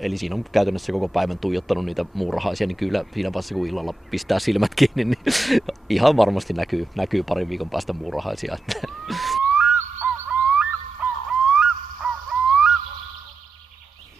Eli siinä on käytännössä koko päivän tuijottanut niitä muurahaisia, niin kyllä siinä vaiheessa kun illalla pistää silmät kiinni, niin ihan varmasti näkyy, näkyy parin viikon päästä muurahaisia.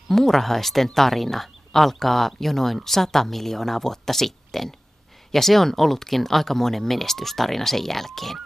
Muurahaisten tarina alkaa jo noin 100 miljoonaa vuotta sitten. Ja se on ollutkin aikamoinen menestystarina sen jälkeen.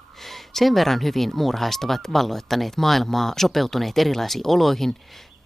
Sen verran hyvin muurahaiset ovat valloittaneet maailmaa, sopeutuneet erilaisiin oloihin,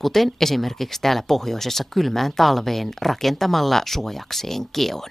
kuten esimerkiksi täällä pohjoisessa kylmään talveen rakentamalla suojakseen keon.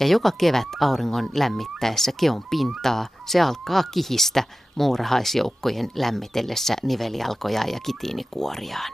Ja joka kevät auringon lämmittäessä keon pintaa se alkaa kihistä muurahaisjoukkojen lämmitellessä nivelialkoja ja kitiinikuoriaan.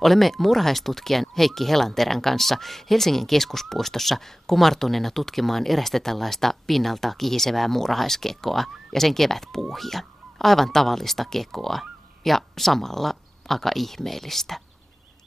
Olemme murhaistutkijan Heikki Helanterän kanssa Helsingin keskuspuistossa kumartuneena tutkimaan erästä tällaista pinnalta kihisevää muurahaiskekoa ja sen kevätpuuhia. Aivan tavallista kekoa ja samalla aika ihmeellistä.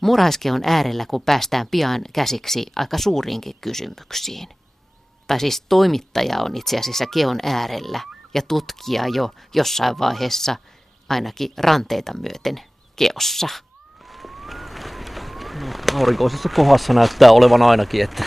Muurahaiskeon äärellä, kun päästään pian käsiksi aika suuriinkin kysymyksiin. Tai siis toimittaja on itse asiassa keon äärellä ja tutkija jo jossain vaiheessa ainakin ranteita myöten keossa aurinkoisessa kohdassa näyttää olevan ainakin, että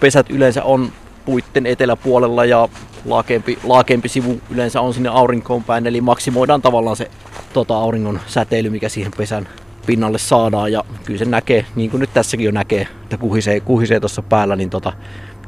pesät yleensä on puitten eteläpuolella ja laakempi, laakempi sivu yleensä on sinne aurinkoon päin, eli maksimoidaan tavallaan se tota, auringon säteily, mikä siihen pesän pinnalle saadaan. Ja kyllä se näkee, niin kuin nyt tässäkin jo näkee, että kuhisee, kuhisee tuossa päällä, niin tota,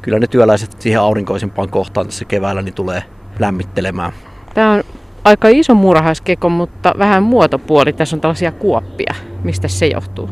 kyllä ne työläiset siihen aurinkoisempaan kohtaan tässä keväällä niin tulee lämmittelemään. Tämä on aika iso muurahaiskeko, mutta vähän muotopuoli. Tässä on tällaisia kuoppia. Mistä se johtuu?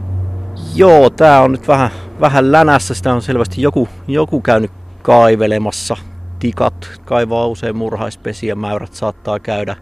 Joo, tää on nyt vähän, vähän länässä. Sitä on selvästi joku, joku käynyt kaivelemassa. Tikat kaivaa usein murhaispesiä, mäyrät saattaa käydä.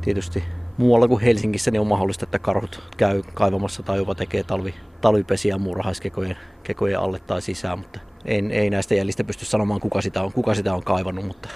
Tietysti muualla kuin Helsingissä niin on mahdollista, että karhut käy kaivamassa tai jopa tekee talvi, talvipesiä murhaiskekojen kekojen alle tai sisään, mutta ei, ei näistä jäljistä pysty sanomaan, kuka sitä on, kuka sitä on kaivannut. Mutta...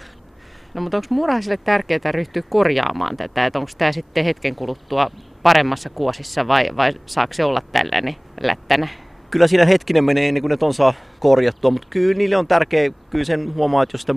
No mutta onko murhaisille tärkeää ryhtyä korjaamaan tätä, että onko tämä sitten hetken kuluttua paremmassa kuosissa vai, vai saako se olla tällainen lättänä? Kyllä siinä hetkinen menee ennen kuin ne on saa korjattua, mutta kyllä niille on tärkeä, kyllä sen huomaa, että jos sitä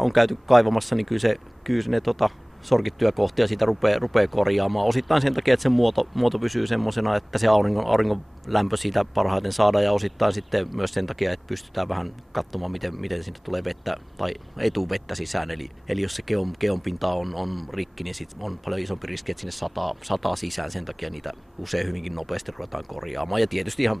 on käyty kaivamassa, niin kyllä, se, kyllä ne tota, sorkittuja kohtia siitä rupeaa, rupeaa korjaamaan. Osittain sen takia, että se muoto, muoto pysyy semmoisena, että se auringon, auringon lämpö siitä parhaiten saadaan ja osittain sitten myös sen takia, että pystytään vähän katsomaan, miten, miten siitä tulee vettä tai ei tule vettä sisään. Eli, eli jos se keon, keon pinta on, on rikki, niin sit on paljon isompi riski, että sinne sataa, sataa sisään. Sen takia niitä usein hyvinkin nopeasti ruvetaan korjaamaan. Ja tietysti ihan,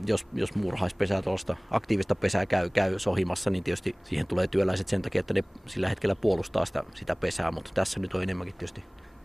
jos, jos muurhaispesää tuosta aktiivista pesää käy, käy sohimassa, niin tietysti siihen tulee työläiset sen takia, että ne sillä hetkellä puolustaa sitä, sitä pesää. Mutta tässä nyt on enemmänkin tietysti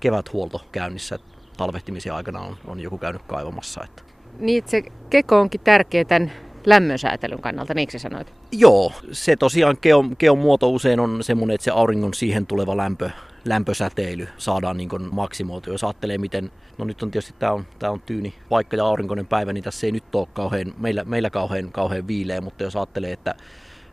keväthuolto käynnissä. Talvehtimisen aikana on, on joku käynyt kaivamassa. Että niin, että se keko onkin tärkeä tämän lämmönsäätelyn kannalta, niin sä sanoit? Joo, se tosiaan keon, keon muoto usein on semmoinen, että se auringon siihen tuleva lämpö, lämpösäteily saadaan niin maksimoitu. Jos ajattelee, miten, no nyt on tietysti tämä on, tää on tyyni paikka ja aurinkoinen päivä, niin tässä ei nyt ole kauhean, meillä, meillä kauhean, kauhean viileä, mutta jos ajattelee, että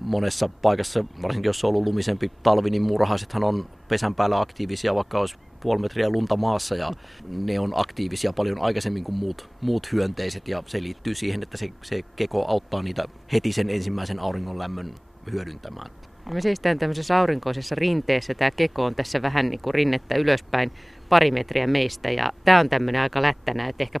monessa paikassa, varsinkin jos on ollut lumisempi talvi, niin murhaisethan on pesän päällä aktiivisia, vaikka olisi puoli metriä lunta maassa ja ne on aktiivisia paljon aikaisemmin kuin muut, muut hyönteiset ja se liittyy siihen, että se, se keko auttaa niitä heti sen ensimmäisen auringon lämmön hyödyntämään. Me seistään tämmöisessä aurinkoisessa rinteessä. Tämä keko on tässä vähän niin kuin rinnettä ylöspäin pari metriä meistä ja tämä on tämmöinen aika lättänä, että ehkä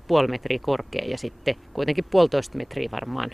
puoli metriä korkea ja sitten kuitenkin puolitoista metriä varmaan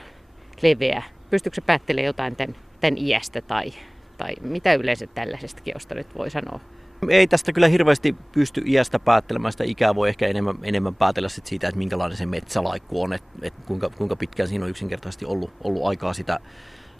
leveä. Pystyykö se päättelemään jotain tämän, tämän iästä tai, tai mitä yleensä tällaisesta keosta nyt voi sanoa? Ei tästä kyllä hirveästi pysty iästä päättelemään. Sitä ikää voi ehkä enemmän, enemmän päätellä sit siitä, että minkälainen se metsälaikku on, että, että kuinka, kuinka pitkään siinä on yksinkertaisesti ollut, ollut aikaa sitä,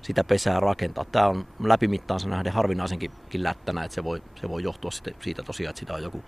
sitä pesää rakentaa. Tämä on läpimittaansa nähden harvinaisenkin lättänä, että se voi, se voi johtua siitä tosiaan, että sitä on joku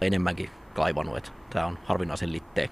enemmänkin kaivannut. Että tämä on harvinaisen litteen.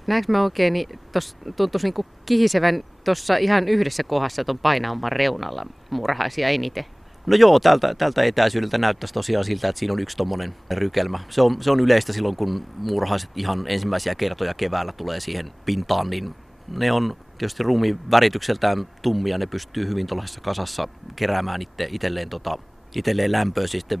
Näenkö mä oikein, niin tuossa tuntuisi niin kihisevän tuossa ihan yhdessä kohdassa tuon painauman reunalla murhaisia eniten. No joo, tältä, tältä etäisyydeltä näyttäisi tosiaan siltä, että siinä on yksi tommonen rykelmä. Se on, se on yleistä silloin, kun muurahaiset ihan ensimmäisiä kertoja keväällä tulee siihen pintaan, niin ne on tietysti ruumiin väritykseltään tummia, ne pystyy hyvin tuollaisessa kasassa keräämään itse, itselleen tota itselleen lämpöä sitten,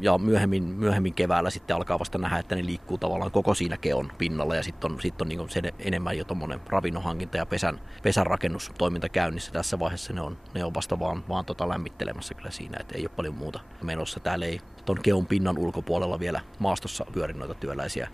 ja myöhemmin, myöhemmin keväällä sitten alkaa vasta nähdä, että ne liikkuu tavallaan koko siinä keon pinnalla ja sitten on, sit on niin se enemmän jo tuommoinen ravinnonhankinta ja pesän, pesän rakennustoiminta käynnissä. Tässä vaiheessa ne on, ne on vasta vaan, vaan tota lämmittelemässä kyllä siinä, että ei ole paljon muuta menossa. Täällä ei tuon keon pinnan ulkopuolella vielä maastossa pyöri noita työläisiä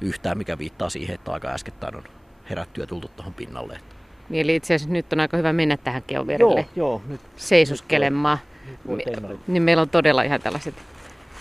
yhtään, mikä viittaa siihen, että aika äskettäin on herätty ja tultu tuohon pinnalle. Niin, eli itse asiassa nyt on aika hyvä mennä tähän keoverille Joo, joo. Nyt, seisoskelemaan. voi Me- tennarit. Niin meillä on todella ihan tällaiset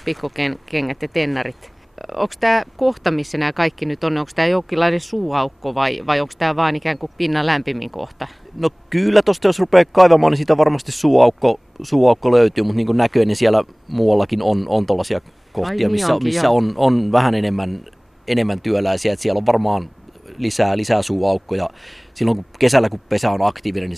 pikkukengät ja tennarit. Onko tämä kohta, missä nämä kaikki nyt on, onko tämä jonkinlainen suuaukko vai, vai onko tämä vaan ikään kuin pinnan lämpimin kohta? No kyllä tosta jos rupeaa kaivamaan, niin siitä varmasti suuaukko, suuaukko löytyy, mutta niin kuin näkyy, niin siellä muuallakin on, on tuollaisia kohtia, niin missä, onkin, missä joo. on, on vähän enemmän, enemmän työläisiä. Että siellä on varmaan lisää, lisää suuaukkoja. Silloin kun kesällä, kun pesä on aktiivinen, niin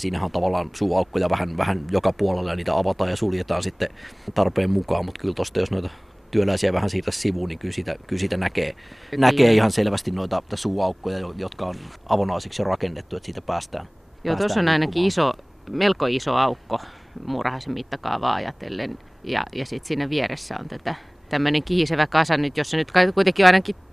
siinähän on tavallaan suuaukkoja vähän, vähän joka puolella ja niitä avataan ja suljetaan sitten tarpeen mukaan. Mutta kyllä tuosta, jos noita työläisiä vähän siirtä sivuun, niin kyllä siitä, kyllä siitä näkee, näkee ihan selvästi noita suuaukkoja, jo- jotka on avonaisiksi jo rakennettu, että siitä päästään. Joo, tuossa on ainakin iso, melko iso aukko muurahaisen mittakaavaa ajatellen. Ja, ja sitten siinä vieressä on tätä tämmöinen kihisevä kasa nyt, jossa nyt kuitenkin ainakin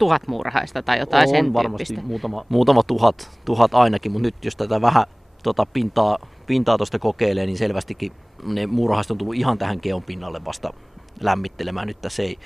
tuhat muurahaista tai jotain on sen varmasti tyyppistä. muutama, muutama tuhat, tuhat ainakin, mutta nyt jos tätä vähän tota pintaa, pintaa tuosta kokeilee, niin selvästikin ne muurahaiset on tullut ihan tähän keon pinnalle vasta lämmittelemään. Nyt tässä ei,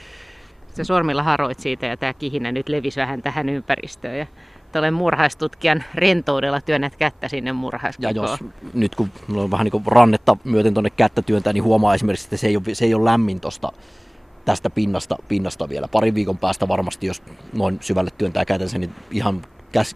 Sä sormilla haroit siitä ja tämä kihinä nyt levisi vähän tähän ympäristöön. Ja tuolle murhaistutkijan rentoudella työnnät kättä sinne ja murhaiskekoon. jos nyt kun on vähän niin kuin rannetta myöten tuonne kättä työntää, niin huomaa esimerkiksi, että se ei ole, se ei ole lämmin tosta, tästä pinnasta, pinnasta vielä. Parin viikon päästä varmasti, jos noin syvälle työntää kätensä, niin ihan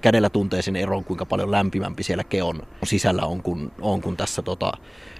kädellä tuntee sen eron, kuinka paljon lämpimämpi siellä keon sisällä on kuin, on kuin tässä tota,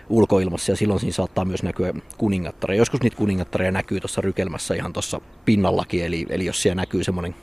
ulkoilmassa. Ja silloin siinä saattaa myös näkyä kuningattareja. Joskus niitä kuningattareja näkyy tuossa rykelmässä ihan tuossa pinnallakin. Eli, eli jos siellä näkyy semmoinen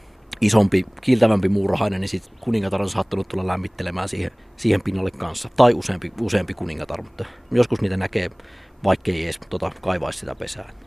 isompi, kiiltävämpi muurahainen, niin sitten kuningatar on saattanut tulla lämmittelemään siihen, siihen pinnalle kanssa. Tai useampi, useampi kuningatar, mutta joskus niitä näkee, vaikkei edes tota, kaivaisi sitä pesää.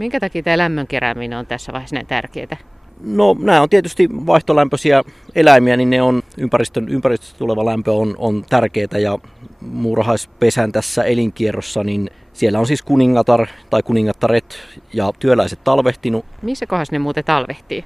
Minkä takia tämä lämmön kerääminen on tässä vaiheessa näin tärkeää? No nämä on tietysti vaihtolämpöisiä eläimiä, niin ne on ympäristön, ympäristöstä tuleva lämpö on, on tärkeää ja muurahaispesän tässä elinkierrossa, niin siellä on siis kuningatar tai kuningattaret ja työläiset talvehtinut. Missä kohdassa ne muuten talvehtii?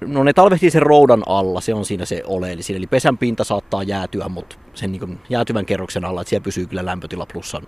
No ne talvehtii sen roudan alla, se on siinä se oleellisin. Eli pesän pinta saattaa jäätyä, mutta sen niin jäätyvän kerroksen alla, että siellä pysyy kyllä lämpötila plussan,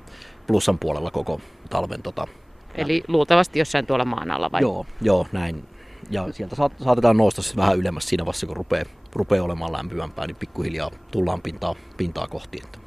plussan puolella koko talven. Tota. Eli luultavasti jossain tuolla maan alla vai? Joo, joo, näin. Ja sieltä saat, saatetaan nousta siis vähän ylemmäs siinä vaiheessa, kun rupeaa, rupeaa olemaan lämpimämpää, niin pikkuhiljaa tullaan pintaa, pintaa kohti. Että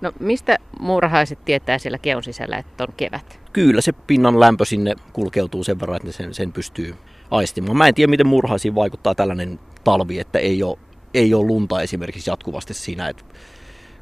No mistä muurahaiset tietää siellä keon sisällä, että on kevät? kyllä se pinnan lämpö sinne kulkeutuu sen verran, että ne sen, sen pystyy aistimaan. Mä en tiedä, miten murhaisiin vaikuttaa tällainen talvi, että ei ole, ei ole lunta esimerkiksi jatkuvasti siinä, että,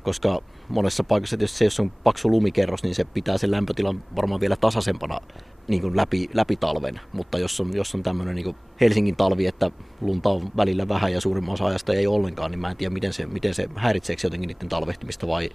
koska monessa paikassa tietysti se, jos on paksu lumikerros, niin se pitää sen lämpötilan varmaan vielä tasaisempana niin kuin läpi, läpi talven. Mutta jos on, jos on tämmöinen niin Helsingin talvi, että lunta on välillä vähän ja suurimman osa ajasta ei ollenkaan, niin mä en tiedä, miten se, miten se häiritseekö se jotenkin niiden talvehtimista vai,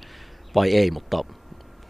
vai ei, mutta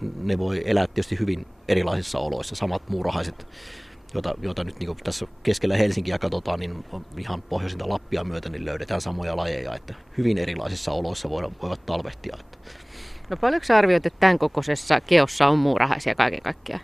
ne voi elää tietysti hyvin erilaisissa oloissa. Samat muurahaiset, joita, joita nyt niin tässä keskellä Helsinkiä katsotaan, niin ihan pohjoisinta Lappia myöten niin löydetään samoja lajeja, että hyvin erilaisissa oloissa voivat, voivat talvehtia. Että No paljonko sä arvioit, että tämän kokoisessa keossa on muurahaisia kaiken kaikkiaan?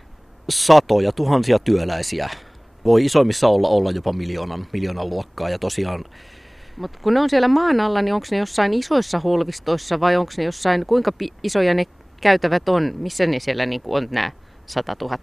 satoja, tuhansia työläisiä. Voi isoimmissa olla, olla jopa miljoonan, miljoonan luokkaa ja tosiaan Mutta kun ne on siellä maan alla, niin onko ne jossain isoissa holvistoissa vai onko ne jossain, kuinka isoja ne käytävät on, missä ne siellä niin on nämä 100 000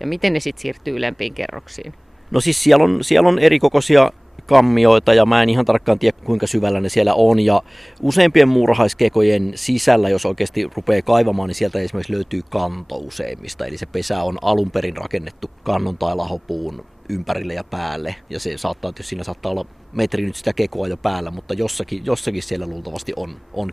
ja miten ne sitten siirtyy ylempiin kerroksiin? No siis siellä on, siellä on erikokoisia kammioita ja mä en ihan tarkkaan tiedä kuinka syvällä ne siellä on. Ja useimpien muurahaiskekojen sisällä, jos oikeasti rupeaa kaivamaan, niin sieltä esimerkiksi löytyy kanto useimmista. Eli se pesä on alun perin rakennettu kannon tai lahopuun ympärille ja päälle. Ja se saattaa, tietysti siinä saattaa olla metri nyt sitä kekoa jo päällä, mutta jossakin, jossakin siellä luultavasti on, on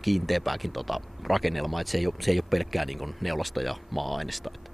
kiinteämpääkin tota rakennelmaa. Että se ei ole, se ei ole pelkkää niin neulasta ja maa-ainesta. Että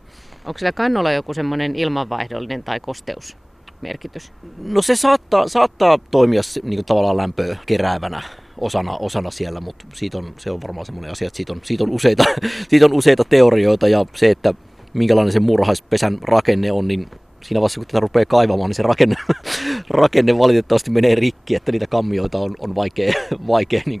Onko siellä kannolla joku semmoinen ilmanvaihdollinen tai kosteusmerkitys? No se saattaa, saattaa toimia niin tavallaan lämpöä keräävänä osana, osana siellä, mutta siitä on, se on varmaan semmoinen asia, että siitä on, siitä, on useita, siitä on useita teorioita ja se, että minkälainen se murhaispesän rakenne on, niin siinä vaiheessa kun tätä rupeaa kaivamaan, niin se rakenne, rakenne valitettavasti menee rikki, että niitä kammioita on, on vaikea, vaikea niin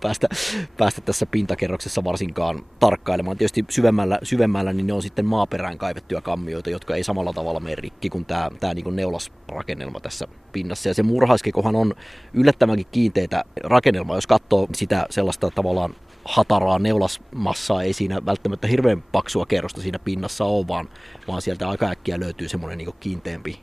päästä, päästä tässä pintakerroksessa varsinkaan tarkkailemaan. Tietysti syvemmällä, syvemmällä niin ne on sitten maaperään kaivettuja kammioita, jotka ei samalla tavalla mene rikki kuin tämä, tämä niin kuin neulasrakennelma tässä pinnassa. Ja se murhaiskekohan on yllättävänkin kiinteitä rakennelma, jos katsoo sitä sellaista tavallaan hataraa neulasmassaa, ei siinä välttämättä hirveän paksua kerrosta siinä pinnassa ole, vaan, vaan sieltä aika äkkiä löytyy semmoinen niin kiinteämpi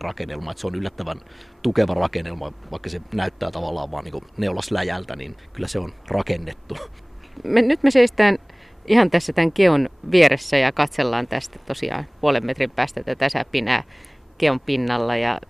rakennelma, että se on yllättävän tukeva rakennelma, vaikka se näyttää tavallaan vaan niin neulasläjältä, niin kyllä se on rakennettu. Me, nyt me seistään ihan tässä tämän keon vieressä ja katsellaan tästä tosiaan puolen metrin päästä tätä säpinää keon pinnalla. Ja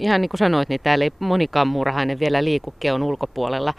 ihan niin kuin sanoit, niin täällä ei monikaan muurahainen vielä liiku keon ulkopuolella.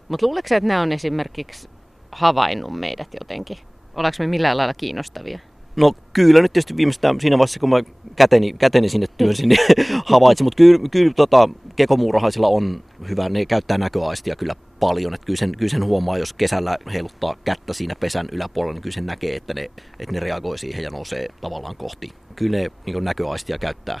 Mutta luuletko että nämä on esimerkiksi havainnut meidät jotenkin? Ollaanko me millään lailla kiinnostavia? No kyllä nyt tietysti viimeistään siinä vaiheessa, kun mä käteni, käteni sinne työnsin, niin havaitsin. Mutta kyllä, kyllä tota, kekomuurahaisilla on hyvä, ne käyttää näköaistia kyllä paljon. Että kyllä, sen, kyllä sen huomaa, jos kesällä heiluttaa kättä siinä pesän yläpuolella, niin kyllä sen näkee, että ne, että ne reagoi siihen ja nousee tavallaan kohti. Kyllä ne niin näköaistia käyttää.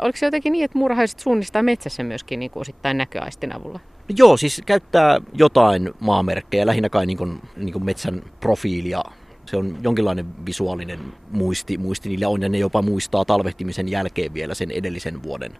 Oliko se jotenkin niin, että muurahaiset suunnistaa metsässä myöskin niin kuin osittain näköaistin avulla? Joo, siis käyttää jotain maamerkkejä, lähinnä kai niin kuin, niin kuin metsän profiilia se on jonkinlainen visuaalinen muisti, muisti niillä on, ja ne jopa muistaa talvehtimisen jälkeen vielä sen edellisen vuoden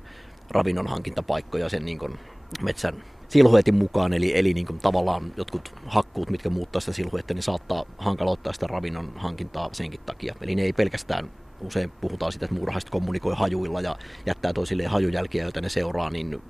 ravinnon hankintapaikkoja sen niin kuin metsän silhuetin mukaan, eli, eli niin kuin tavallaan jotkut hakkuut, mitkä muuttaa sitä silhuetta, niin saattaa hankaloittaa sitä ravinnon hankintaa senkin takia. Eli ne ei pelkästään, usein puhutaan siitä, että muurahaiset kommunikoi hajuilla ja jättää toisilleen hajujälkiä, joita ne seuraa, niin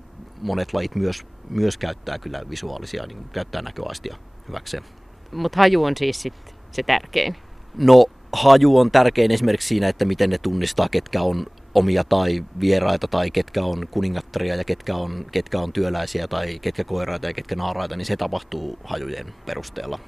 monet lajit myös, myös käyttää kyllä visuaalisia, niin käyttää näköaistia hyväkseen. Mutta haju on siis sitten se tärkein? No haju on tärkein esimerkiksi siinä, että miten ne tunnistaa, ketkä on omia tai vieraita tai ketkä on kuningattaria ja ketkä on, ketkä on työläisiä tai ketkä koiraita ja ketkä naaraita, niin se tapahtuu hajujen perusteella.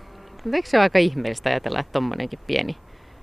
Eikö se ole aika ihmeellistä ajatella, että tuommoinenkin pieni,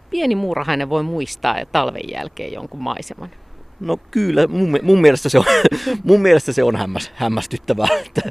pieni muurahainen voi muistaa talven jälkeen jonkun maiseman? No kyllä, mun, mun, mielestä se on, mun mielestä se on hämmäs, hämmästyttävää. Että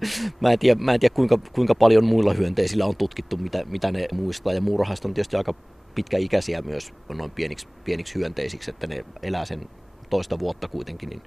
mä en tiedä, mä en tiedä kuinka, kuinka paljon muilla hyönteisillä on tutkittu, mitä, mitä ne muistaa. Ja muurahaiset on tietysti aika pitkäikäisiä myös noin pieniksi, pieniksi hyönteisiksi, että ne elää sen toista vuotta kuitenkin, niin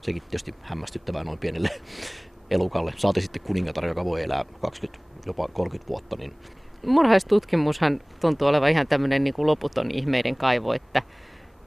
sekin tietysti hämmästyttävää noin pienelle elukalle. Saati sitten kuningatar, joka voi elää 20, jopa 30 vuotta. Niin... Murhaistutkimushan tuntuu olevan ihan tämmöinen niin kuin loputon ihmeiden kaivo, että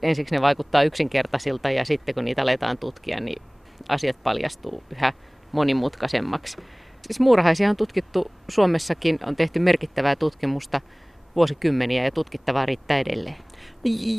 ensiksi ne vaikuttaa yksinkertaisilta ja sitten kun niitä aletaan tutkia, niin asiat paljastuu yhä monimutkaisemmaksi. Siis muurahaisia on tutkittu Suomessakin, on tehty merkittävää tutkimusta vuosikymmeniä ja tutkittavaa riittää edelleen.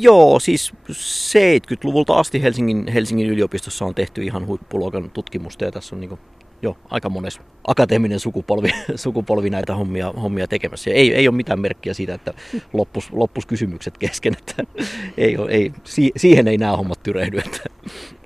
Joo, siis 70-luvulta asti Helsingin, Helsingin yliopistossa on tehty ihan huippuluokan tutkimusta ja tässä on niin jo aika mones akateeminen sukupolvi, sukupolvi näitä hommia, hommia tekemässä. Ja ei, ei ole mitään merkkiä siitä, että loppus, loppus kysymykset kesken, että ei, ole, ei, siihen ei nämä hommat tyrehdy. Että.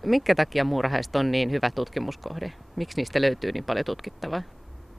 Minkä takia muurahaiset on niin hyvä tutkimuskohde? Miksi niistä löytyy niin paljon tutkittavaa?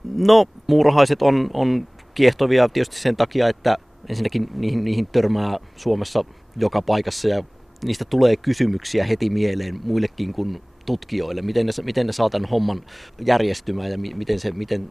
No, muurahaiset on, on kiehtovia tietysti sen takia, että ensinnäkin niihin, niihin törmää Suomessa joka paikassa ja niistä tulee kysymyksiä heti mieleen muillekin kuin tutkijoille, miten ne, miten ne saa tämän homman järjestymään ja miten, se, miten,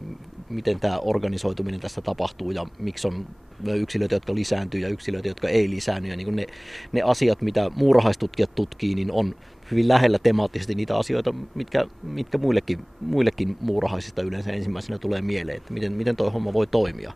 miten tämä organisoituminen tässä tapahtuu ja miksi on yksilöitä, jotka lisääntyy ja yksilöitä, jotka ei lisäänny. Ja niin ne, ne asiat, mitä muurahaistutkijat tutkii, niin on hyvin lähellä temaattisesti niitä asioita, mitkä, mitkä muillekin, muillekin muurahaisista yleensä ensimmäisenä tulee mieleen, että miten, miten tuo homma voi toimia.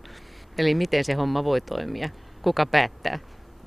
Eli miten se homma voi toimia? Kuka päättää?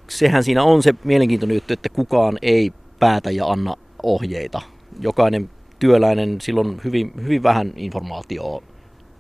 Sehän siinä on se mielenkiintoinen juttu, että kukaan ei päätä ja anna ohjeita, jokainen työläinen, silloin hyvin, hyvin vähän informaatiota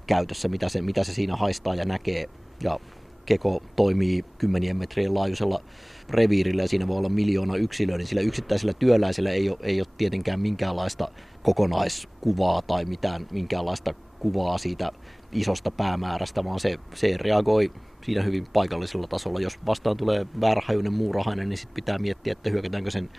käytössä, mitä se, mitä se siinä haistaa ja näkee. Ja keko toimii kymmenien metrien laajuisella reviirillä ja siinä voi olla miljoona yksilöä, niin sillä yksittäisellä työläisellä ei ole, ei ole tietenkään minkäänlaista kokonaiskuvaa tai mitään, minkäänlaista kuvaa siitä isosta päämäärästä, vaan se, se reagoi siinä hyvin paikallisella tasolla. Jos vastaan tulee väärähajuinen muurahainen, niin sitten pitää miettiä, että hyökätäänkö sen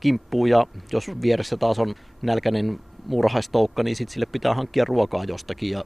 kimppuun ja jos vieressä taas on nälkäinen muurahaistoukka, niin sitten sille pitää hankkia ruokaa jostakin ja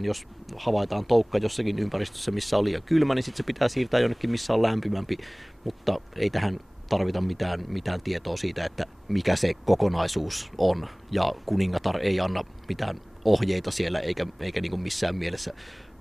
jos havaitaan toukka jossakin ympäristössä, missä on liian kylmä, niin sitten se pitää siirtää jonnekin, missä on lämpimämpi, mutta ei tähän tarvita mitään, mitään tietoa siitä, että mikä se kokonaisuus on. Ja kuningatar ei anna mitään ohjeita siellä, eikä, eikä niin missään mielessä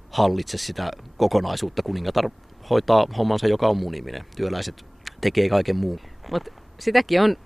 hallitse sitä kokonaisuutta. Kuningatar hoitaa hommansa, joka on muniminen. Työläiset tekee kaiken muun. Mutta sitäkin on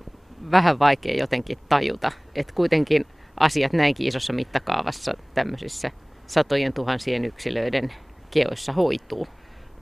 vähän vaikea jotenkin tajuta, että kuitenkin asiat näinkin isossa mittakaavassa tämmöisissä satojen tuhansien yksilöiden keoissa hoituu.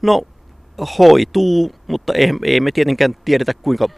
No hoituu, mutta ei, ei me tietenkään tiedetä kuinka,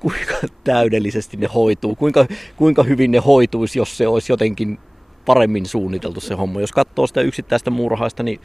kuinka täydellisesti ne hoituu, kuinka, kuinka hyvin ne hoituisi, jos se olisi jotenkin paremmin suunniteltu se homma. Jos katsoo sitä yksittäistä muurahaista, niin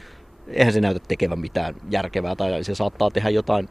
eihän se näytä tekevän mitään järkevää tai se saattaa tehdä jotain,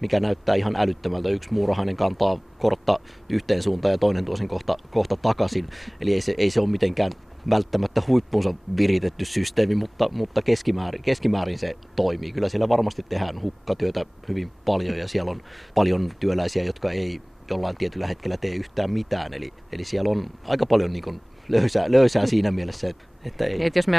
mikä näyttää ihan älyttömältä. Yksi muurahainen kantaa kortta yhteen suuntaan ja toinen tuo sen kohta, kohta takaisin. Eli ei se, ei se ole mitenkään välttämättä huippuunsa viritetty systeemi, mutta, mutta keskimäärin, keskimäärin se toimii. Kyllä siellä varmasti tehdään hukkatyötä hyvin paljon ja siellä on paljon työläisiä, jotka ei jollain tietyllä hetkellä tee yhtään mitään. Eli, eli siellä on aika paljon niin kuin löysää, löysää siinä mielessä, että, että ei. Et jos me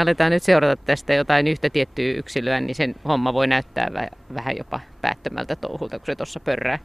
aletaan nyt seurata tästä jotain yhtä tiettyä yksilöä, niin sen homma voi näyttää vähän jopa päättömältä touhulta, kun se tuossa pörrää.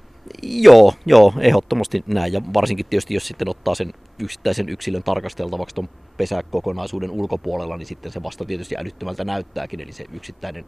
Joo, joo, ehdottomasti näin. Ja varsinkin tietysti, jos sitten ottaa sen yksittäisen yksilön tarkasteltavaksi tuon pesäkokonaisuuden ulkopuolella, niin sitten se vasta tietysti älyttömältä näyttääkin. Eli se yksittäinen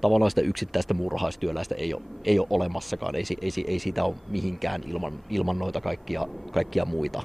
tavallaan sitä yksittäistä murhaistyöläistä ei ole, ei ole olemassakaan, ei, ei, ei siitä ole mihinkään ilman, ilman noita kaikkia, kaikkia muita.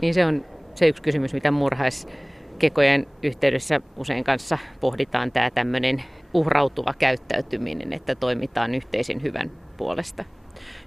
Niin se on se yksi kysymys, mitä murhaiskekojen yhteydessä usein kanssa pohditaan, tämä tämmöinen uhrautuva käyttäytyminen, että toimitaan yhteisen hyvän puolesta.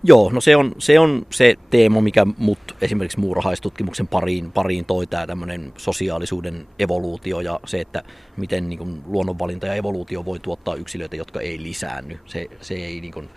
Joo, no se on se, on se teema, mikä mut esimerkiksi muurahaistutkimuksen pariin, pariin toi tämä tämmöinen sosiaalisuuden evoluutio ja se, että miten niin kuin, luonnonvalinta ja evoluutio voi tuottaa yksilöitä, jotka ei lisäänny. Se, se ei niin kuin,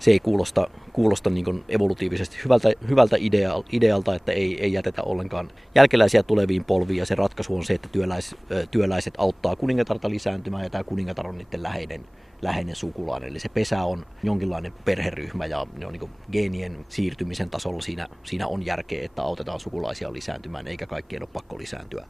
se ei kuulosta, kuulosta niin evolutiivisesti hyvältä, hyvältä idea, idealta, että ei, ei jätetä ollenkaan jälkeläisiä tuleviin polviin. Ja se ratkaisu on se, että työläis, työläiset auttaa kuningatarta lisääntymään ja tämä kuningatar on niiden läheinen, läheinen sukulainen. Eli se pesä on jonkinlainen perheryhmä ja ne on niin geenien siirtymisen tasolla siinä, siinä on järkeä, että autetaan sukulaisia lisääntymään, eikä kaikkien ole pakko lisääntyä,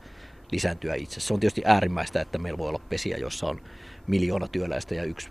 lisääntyä itse. Se on tietysti äärimmäistä, että meillä voi olla pesiä, jossa on miljoona työläistä ja yksi,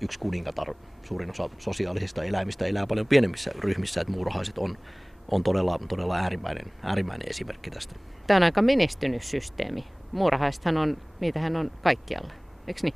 yksi kuningatar suurin osa sosiaalisista eläimistä elää paljon pienemmissä ryhmissä, että muurahaiset on, on todella, todella äärimmäinen, äärimmäinen esimerkki tästä. Tämä on aika menestynyt systeemi. Muurahaisethan on, niitähän on kaikkialla, eikö niin?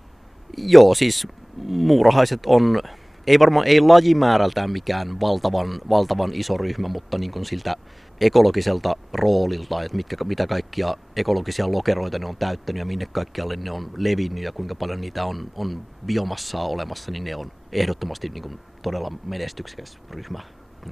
Joo, siis muurahaiset on, ei varmaan ei lajimäärältään mikään valtavan, valtavan iso ryhmä, mutta niin kuin siltä ekologiselta roolilta, että mitkä, mitä kaikkia ekologisia lokeroita ne on täyttänyt ja minne kaikkialle ne on levinnyt ja kuinka paljon niitä on, on biomassaa olemassa, niin ne on ehdottomasti niin kuin todella menestyksekäs ryhmä.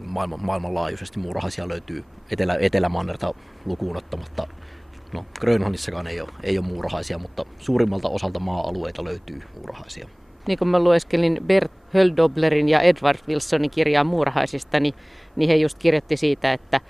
Maailman, maailmanlaajuisesti muurahaisia löytyy Etelä, Etelämannerta lukuun ottamatta. No, Grönlannissakaan ei ole, ei ole muurahaisia, mutta suurimmalta osalta maa-alueita löytyy muurahaisia. Niin kuin mä lueskelin Bert Höldoblerin ja Edward Wilsonin kirjaa muurahaisista, niin, niin he just kirjoitti siitä, että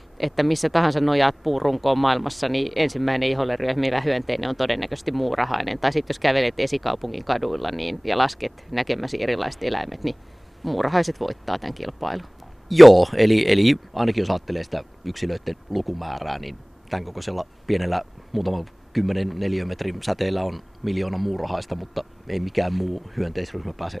että missä tahansa nojaat puurunkoon maailmassa, niin ensimmäinen iholle ryöhmivä hyönteinen on todennäköisesti muurahainen. Tai sitten jos kävelet esikaupungin kaduilla niin, ja lasket näkemäsi erilaiset eläimet, niin muurahaiset voittaa tämän kilpailun. Joo, eli, eli ainakin jos ajattelee sitä yksilöiden lukumäärää, niin tämän kokoisella pienellä muutaman kymmenen neliömetrin säteellä on miljoona muurahaista, mutta ei mikään muu hyönteisryhmä pääse,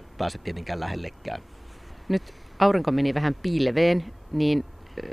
pääse tietenkään lähellekään. Nyt aurinko meni vähän pilveen, niin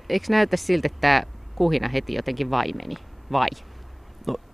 eikö näytä siltä, että tämä kuhina heti jotenkin vaimeni, vai?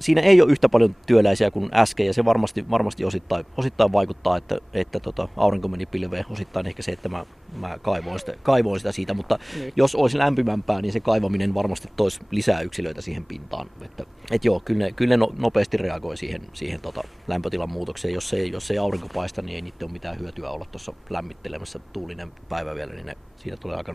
Siinä ei ole yhtä paljon työläisiä kuin äsken ja se varmasti, varmasti osittain, osittain vaikuttaa, että, että tota, aurinko meni pilveen. Osittain ehkä se, että mä, mä kaivoin, sitä, kaivoin sitä siitä, mutta niin. jos olisi lämpimämpää, niin se kaivaminen varmasti toisi lisää yksilöitä siihen pintaan. Että, et joo, kyllä ne, kyllä ne no, nopeasti reagoi siihen, siihen tota, lämpötilan muutokseen. Jos ei, jos ei aurinko paista, niin ei niitä ole mitään hyötyä olla tuossa lämmittelemässä tuulinen päivä vielä, niin ne, siinä tulee aika,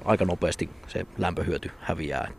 aika nopeasti se lämpöhyöty häviää.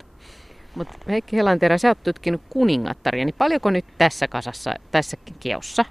Mutta Heikki Helanterä, sä oot tutkinut kuningattaria, niin paljonko nyt tässä kasassa, tässä keossa,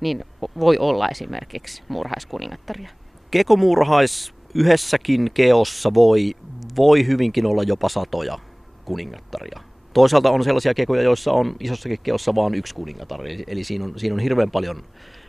niin voi olla esimerkiksi muurahaiskuningattaria? Kekomuurahais yhdessäkin keossa voi, voi hyvinkin olla jopa satoja kuningattaria. Toisaalta on sellaisia kekoja, joissa on isossakin keossa vain yksi kuningatar, eli siinä on, siinä on hirveän, paljon,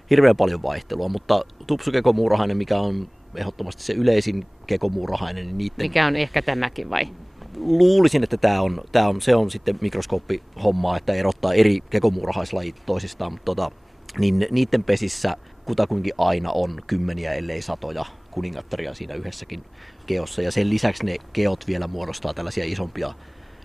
hirveän paljon vaihtelua, mutta tupsukekomuurahainen, mikä on ehdottomasti se yleisin kekomuurahainen, niin niiden... Mikä on ehkä tämäkin vai? Luulisin, että tämä on, tämä on, se on sitten mikroskooppihommaa, että erottaa eri kekomuurahaislajit toisistaan, mutta tota, niin niiden pesissä kutakuinkin aina on kymmeniä, ellei satoja kuningattaria siinä yhdessäkin keossa. Ja sen lisäksi ne keot vielä muodostaa tällaisia isompia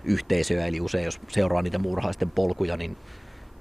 yhteisöjä, eli usein jos seuraa niitä muurahaisten polkuja, niin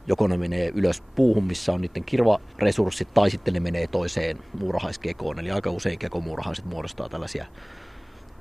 joko ne menee ylös puuhun, missä on niiden kirvaresurssit, tai sitten ne menee toiseen muurahaiskekoon. Eli aika usein kekomuurahaiset muodostaa tällaisia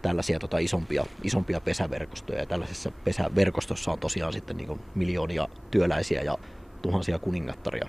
tällaisia tota, isompia, isompia pesäverkostoja. Ja tällaisessa pesäverkostossa on tosiaan sitten niin miljoonia työläisiä ja tuhansia kuningattaria.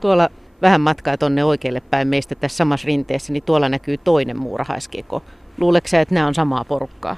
Tuolla vähän matkaa tuonne oikealle päin meistä tässä samassa rinteessä, niin tuolla näkyy toinen muurahaiskeko. Luuleeko että nämä on samaa porukkaa?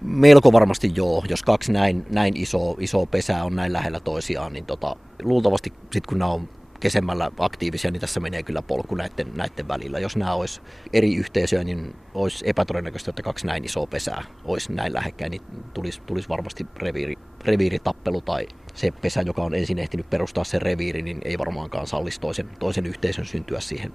Melko varmasti joo. Jos kaksi näin, näin isoa, isoa pesää on näin lähellä toisiaan, niin tota, luultavasti sitten kun nämä on kesemmällä aktiivisia, niin tässä menee kyllä polku näiden, näiden välillä. Jos nämä olisi eri yhteisöjä, niin olisi epätodennäköistä, että kaksi näin isoa pesää olisi näin lähekkäin, niin tulisi, tulisi varmasti reviiri, reviiritappelu tai, se pesä, joka on ensin ehtinyt perustaa sen reviiri, niin ei varmaankaan sallisi toisen, toisen yhteisön syntyä siihen,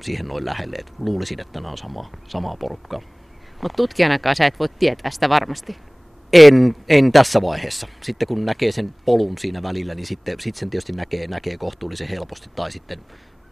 siihen noin lähelle. Et luulisin, että nämä on samaa, samaa porukkaa. Mutta tutkijanakaan sä et voi tietää sitä varmasti. En, en tässä vaiheessa. Sitten kun näkee sen polun siinä välillä, niin sitten, sitten sen tietysti näkee, näkee kohtuullisen helposti. Tai sitten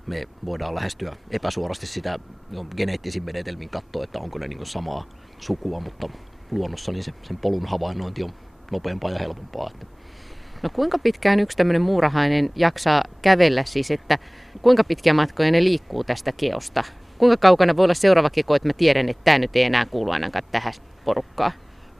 me voidaan lähestyä epäsuorasti sitä no, geneettisin menetelmin katsoa, että onko ne niin samaa sukua, mutta luonnossa niin se, sen polun havainnointi on nopeampaa ja helpompaa. Että. No kuinka pitkään yksi tämmöinen muurahainen jaksaa kävellä siis, että kuinka pitkiä matkoja ne liikkuu tästä keosta? Kuinka kaukana voi olla seuraava keko, että mä tiedän, että tämä nyt ei enää kuulu ainakaan tähän porukkaan?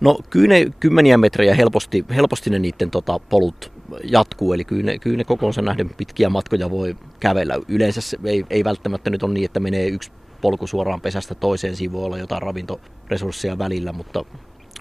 No kyllä ne kymmeniä metrejä helposti, helposti ne niiden tota, polut jatkuu, eli kyllä ne, kyllä ne kokoonsa nähden pitkiä matkoja voi kävellä. Yleensä se ei, ei välttämättä nyt ole niin, että menee yksi polku suoraan pesästä toiseen, siinä voi olla jotain ravintoresursseja välillä, mutta,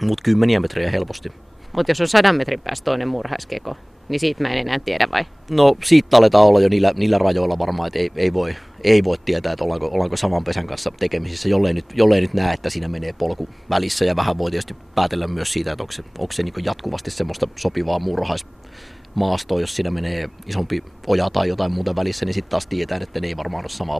mutta kymmeniä metrejä helposti. Mutta jos on sadan metrin päästä toinen murhaiskeko, niin siitä mä en enää tiedä vai? No siitä aletaan olla jo niillä, niillä rajoilla varmaan, että ei, ei, voi, ei voi tietää, että ollaanko, ollaanko saman pesän kanssa tekemisissä, jollei nyt, jollei nyt näe, että siinä menee polku välissä. Ja vähän voi tietysti päätellä myös siitä, että onko se, onko se niin jatkuvasti semmoista sopivaa murhaismaastoa, jos siinä menee isompi oja tai jotain muuta välissä, niin sitten taas tietää, että ne ei varmaan ole samaa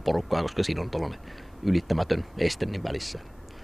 porukkaa, koska siinä on tuollainen ylittämätön este niin välissä.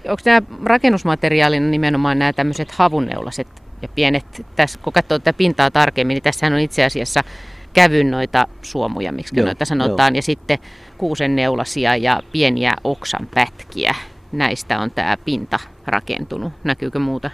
Onko nämä rakennusmateriaalina nimenomaan nämä tämmöiset havunneulaset ja pienet, tässä kun katsoo tätä pintaa tarkemmin, niin tässä on itse asiassa kävyn noita suomuja, miksi joo, noita sanotaan, joo. ja sitten kuusen neulasia ja pieniä oksan pätkiä. Näistä on tämä pinta rakentunut. Näkyykö muuta?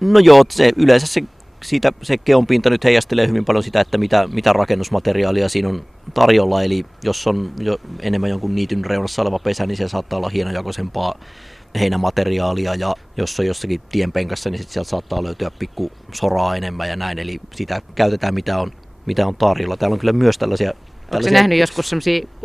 No joo, se, yleensä se, siitä, se keon pinta nyt heijastelee hyvin paljon sitä, että mitä, mitä rakennusmateriaalia siinä on tarjolla. Eli jos on jo enemmän jonkun niityn reunassa oleva pesä, niin se saattaa olla hienojakoisempaa heinämateriaalia ja jos on jossakin tienpenkassa, niin sit sieltä saattaa löytyä pikku soraa enemmän ja näin. Eli sitä käytetään mitä on, mitä on tarjolla. Täällä on kyllä myös tällaisia Onko se nähnyt joskus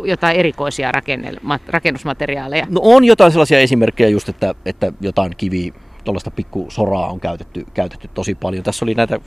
jotain erikoisia rakennusmateriaaleja? No on jotain sellaisia esimerkkejä just, että, että jotain kiviä, tuollaista pikku soraa on käytetty, käytetty tosi paljon. Tässä oli näitä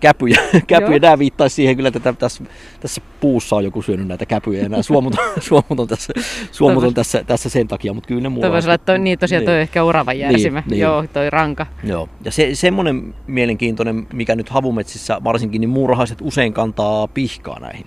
käpyjä. käpyjä. Nämä viittaisi siihen kyllä, että tässä, tässä puussa on joku syönyt näitä käpyjä ja nämä suomut, suomut on, tässä, suomut on tässä, tässä sen takia, mutta kyllä ne mulla Toivoisi olla, toi, niin tosiaan niin. toi ehkä uravan järsimä, niin, niin. joo, toi ranka. Joo, ja se, semmoinen mielenkiintoinen, mikä nyt havumetsissä varsinkin, niin muurahaiset usein kantaa pihkaa näihin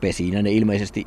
pesiin, ja ne ilmeisesti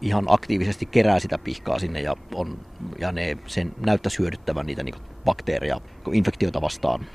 ihan aktiivisesti kerää sitä pihkaa sinne ja, on, ja ne sen näyttäisi hyödyttävän niitä niin bakteereja infektioita vastaan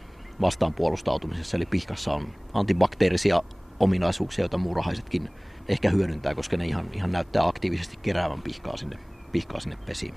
vastaan puolustautumisessa. Eli pihkassa on antibakteerisia ominaisuuksia, joita muurahaisetkin ehkä hyödyntää, koska ne ihan, ihan näyttää aktiivisesti keräävän pihkaa sinne, pihkaa sinne pesiin.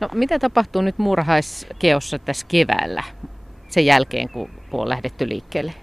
No, mitä tapahtuu nyt muurahaiskeossa tässä keväällä sen jälkeen, kun on lähdetty liikkeelle?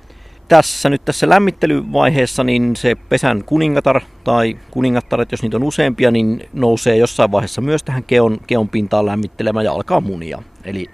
Tässä nyt tässä lämmittelyvaiheessa niin se pesän kuningatar tai kuningattaret, jos niitä on useampia, niin nousee jossain vaiheessa myös tähän keon, keon pintaan lämmittelemään ja alkaa munia. Eli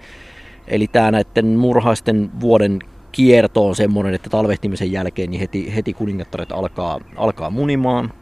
Eli tämä näiden murhaisten vuoden kierto on semmoinen, että talvehtimisen jälkeen niin heti, heti kuningattaret alkaa, alkaa munimaan.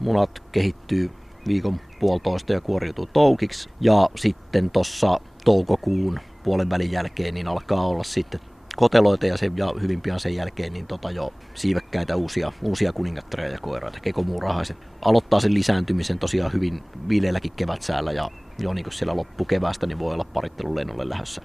Munat kehittyy viikon puolitoista ja kuoriutuu toukiksi. Ja sitten tuossa toukokuun puolen välin jälkeen niin alkaa olla sitten koteloita ja, se, ja hyvin pian sen jälkeen niin tota jo siivekkäitä uusia, uusia kuningattareja ja koiraita. Kekomuurahaiset aloittaa sen lisääntymisen tosiaan hyvin viileälläkin kevätsäällä ja jo niin siellä loppukeväästä niin voi olla parittelun lennolle lähdössä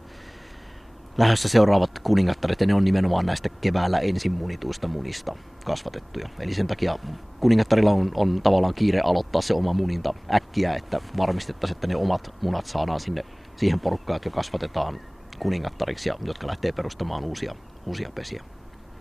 lähdössä seuraavat kuningattaret, ja ne on nimenomaan näistä keväällä ensin munituista munista kasvatettuja. Eli sen takia kuningattarilla on, on tavallaan kiire aloittaa se oma muninta äkkiä, että varmistettaisiin, että ne omat munat saadaan sinne siihen porukkaan, jotka kasvatetaan kuningattariksi ja jotka lähtee perustamaan uusia, uusia pesiä.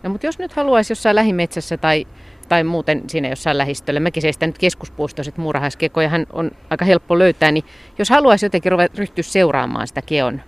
No, mutta jos nyt haluaisi jossain lähimetsässä tai, tai muuten siinä jossain lähistöllä, mäkin seistän nyt keskuspuistoiset muurahaiskekoja, on aika helppo löytää, niin jos haluaisi jotenkin ryhtyä seuraamaan sitä keon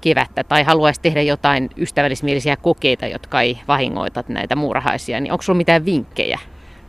kevättä tai haluaisi tehdä jotain ystävällismielisiä kokeita, jotka ei vahingoita näitä muurahaisia, niin onko sinulla mitään vinkkejä?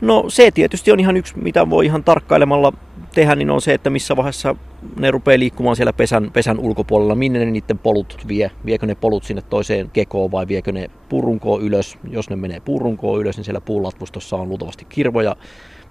No se tietysti on ihan yksi, mitä voi ihan tarkkailemalla tehdä, niin on se, että missä vaiheessa ne rupeaa liikkumaan siellä pesän, pesän ulkopuolella, minne ne niiden polut vie. Viekö ne polut sinne toiseen kekoon vai viekö ne purunkoon ylös. Jos ne menee purunkoon ylös, niin siellä puulatvustossa on luultavasti kirvoja,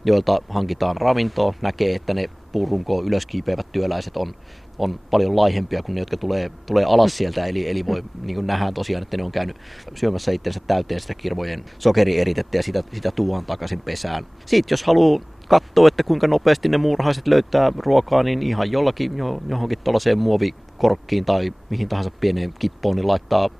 joilta hankitaan ravintoa. Näkee, että ne purunkoon ylös kiipeävät työläiset on on paljon laihempia kuin ne, jotka tulee, tulee alas sieltä. Eli, eli voi, niin nähdään tosiaan, että ne on käynyt syömässä itsensä täyteen sitä kirvojen sokerieritettä ja sitä, sitä tuon takaisin pesään. Sitten jos haluaa katsoo, että kuinka nopeasti ne muurahaiset löytää ruokaa, niin ihan jollakin jo, johonkin tuollaiseen muovikorkkiin tai mihin tahansa pieneen kippoon, niin laittaa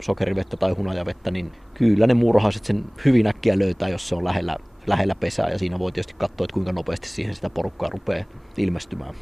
sokerivettä tai hunajavettä, niin kyllä ne muurahaiset sen hyvin äkkiä löytää, jos se on lähellä, lähellä pesää. Ja siinä voi tietysti katsoa, että kuinka nopeasti siihen sitä porukkaa rupeaa ilmestymään.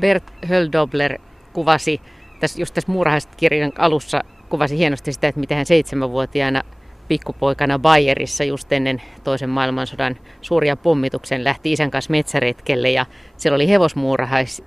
Bert Höldobler kuvasi tässä, just tässä muurahaiset kirjan alussa kuvasi hienosti sitä, että miten hän seitsemänvuotiaana pikkupoikana Bayerissa just ennen toisen maailmansodan suuria pommituksen lähti isän kanssa metsäretkelle ja siellä oli hevosmuurahais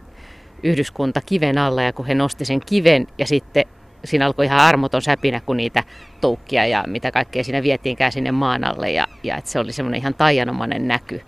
yhdyskunta kiven alla ja kun he nosti sen kiven ja sitten siinä alkoi ihan armoton säpinä, kun niitä toukkia ja mitä kaikkea siinä vietiinkään sinne maan alle ja, ja että se oli semmoinen ihan taianomainen näky.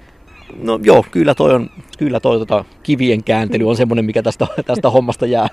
No joo, kyllä toi, on, kyllä toi tota, kivien kääntely on semmoinen, mikä tästä, tästä hommasta jää,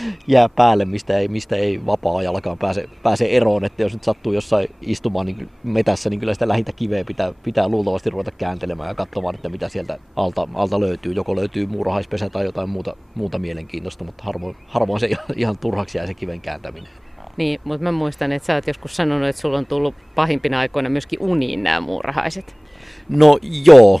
jää päälle, mistä ei, mistä ei vapaa-ajallakaan pääse, pääse eroon. Että jos nyt sattuu jossain istumaan niin metässä, niin kyllä sitä lähintä kiveä pitää, pitää luultavasti ruveta kääntelemään ja katsomaan, että mitä sieltä alta, alta löytyy. Joko löytyy muurahaispesä tai jotain muuta, muuta mielenkiintoista, mutta harvoin, harvoin se ihan, turhaksi jää se kiven kääntäminen. Niin, mutta mä muistan, että sä oot joskus sanonut, että sulla on tullut pahimpina aikoina myöskin uniin nämä muurahaiset. No joo,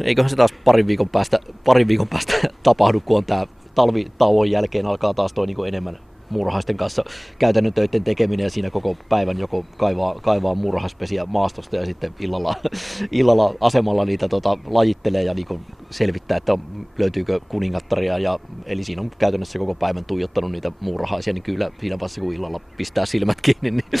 eiköhän se taas parin viikon päästä, parin viikon päästä tapahdu, kun on tämä talvitauon jälkeen alkaa taas toi niin enemmän muurahaisten kanssa käytännön töiden tekeminen ja siinä koko päivän joko kaivaa, kaivaa muurahaispesiä maastosta ja sitten illalla, illalla asemalla niitä tota, lajittelee ja niin selvittää, että löytyykö kuningattaria. Ja, eli siinä on käytännössä koko päivän tuijottanut niitä muurahaisia, niin kyllä siinä vaiheessa kun illalla pistää silmät kiinni, niin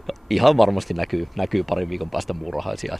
ihan varmasti näkyy, näkyy parin viikon päästä muurahaisia.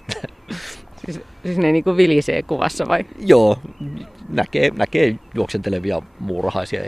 Siis, siis ne niin kuin vilisee kuvassa vai? Joo, näkee, näkee juoksentelevia muurahaisia.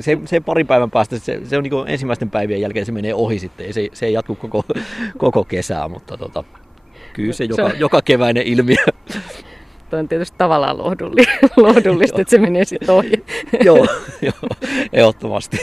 se, se parin päivän päästä, se, se on niin ensimmäisten päivien jälkeen se menee ohi sitten. Se, se ei jatku koko, koko kesää, mutta tota, kyllä se joka, se on... joka keväinen ilmiö. Tuo on tietysti tavallaan lohdullista, lohdullista että se menee sitten ohi. joo, joo, ehdottomasti.